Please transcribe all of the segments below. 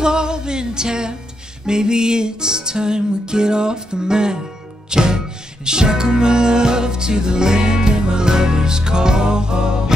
we've all been tapped. Maybe it's time we get off the map, Jack. And shackle my love to the land and my lover's call.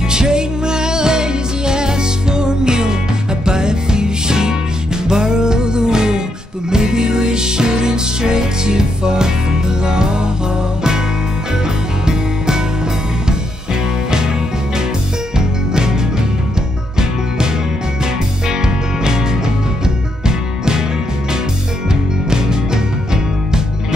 And trade my lazy ass for a mule. I buy a few sheep and borrow the wool. But maybe we shouldn't stray too far.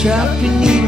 Japanese.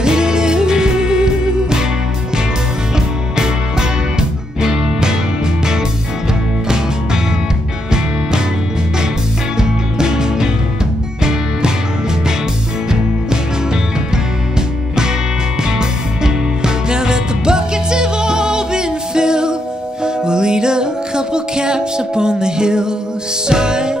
A couple caps up on the hillside.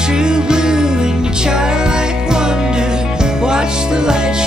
True blue and childlike wonder. Watch the light.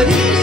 But